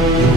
You.